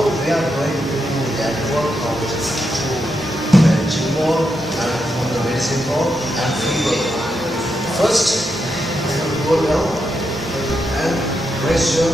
we are going to do workout through the gym ball and on the medicine ball and free weight. First, go down and raise your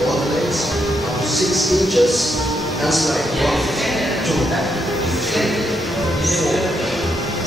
both legs up six inches and slide. One, two, three, four,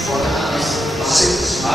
five, six,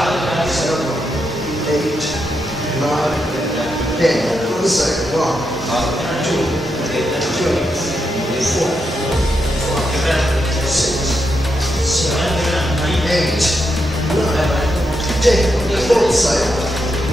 seven, eight, nine, ten. On the side. One, two, three, four, five, six, seven, eight, nine, ten. Both side.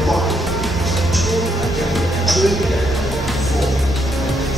One, two, three, four,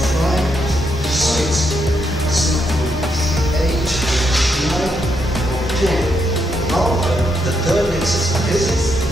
five, six, seven, eight, nine, ten. Now the third exercise is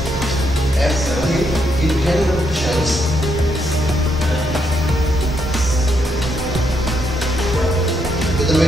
the independent.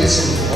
Senhor.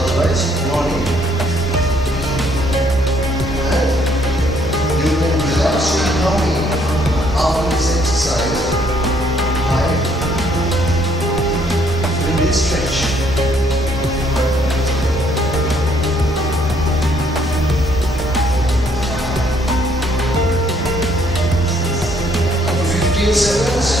Seconds.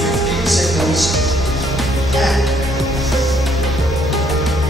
Fifteen seconds.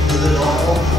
Do the normal.